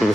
Hi,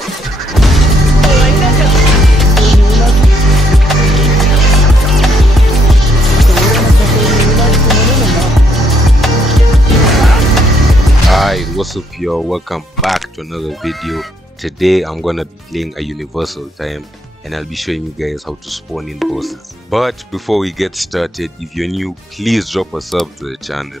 what's up y'all? Welcome back to another video. Today I'm gonna be playing a universal time and I'll be showing you guys how to spawn in bosses. But before we get started, if you're new, please drop a sub to the channel.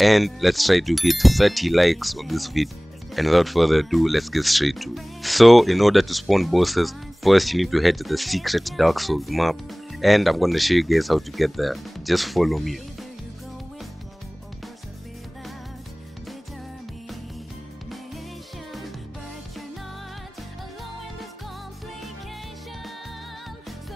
And let's try to hit 30 likes on this video. And without further ado, let's get straight to it. So in order to spawn bosses, first you need to head to the secret Dark Souls map. And I'm gonna show you guys how to get there. Just follow me.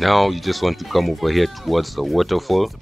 Now you just want to come over here towards the waterfall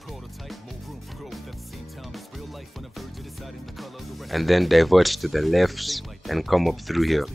and then divert to the left and come up through here.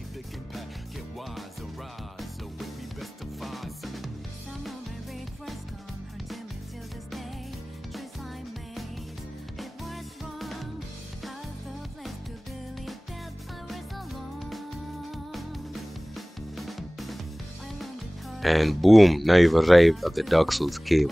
And boom now you've arrived at the dark souls cave.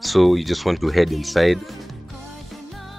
So you just want to head inside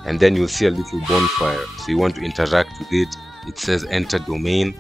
and then you'll see a little bonfire. So you want to interact with it. It says enter domain.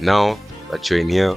Now that you're in here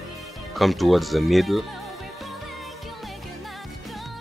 come towards the middle.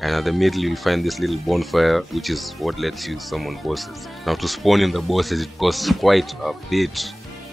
And at the middle you'll find this little bonfire which is what lets you summon bosses. Now to spawn in the bosses it costs quite a bit.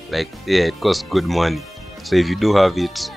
Like yeah it costs good money. So if you do have it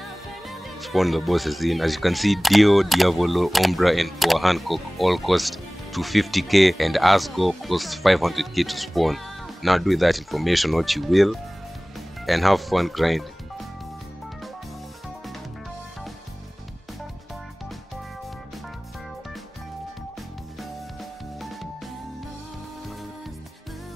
spawn the bosses in. As you can see, Dio, Diavolo, Ombra, and Boa Hancock all cost 250k, and Asgo costs 500k to spawn. Now do with that information what you will, and have fun grinding.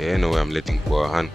Yeah, no way I'm letting go a hand.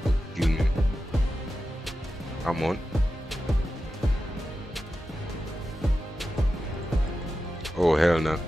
Come on. Oh hell no.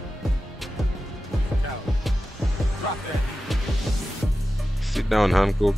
Sit down, Hancock.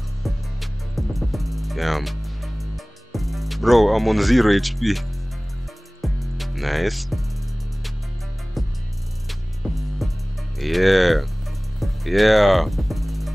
Damn. Bro, I'm on zero HP. Nice. Yeah. Yeah.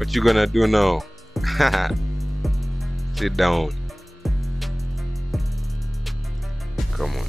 What you gonna do now? Sit down. Come on.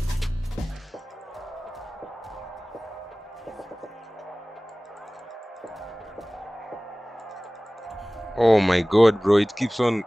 Oh my god, bro, it keeps on.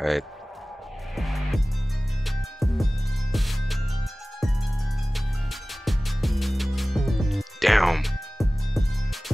Alright.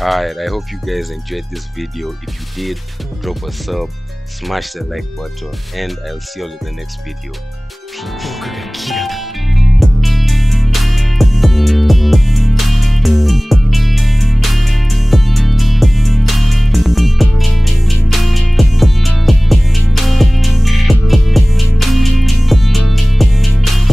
Alright, I hope you guys enjoyed this video. If you did, drop a sub, smash the like button, and I'll see you all in the next video.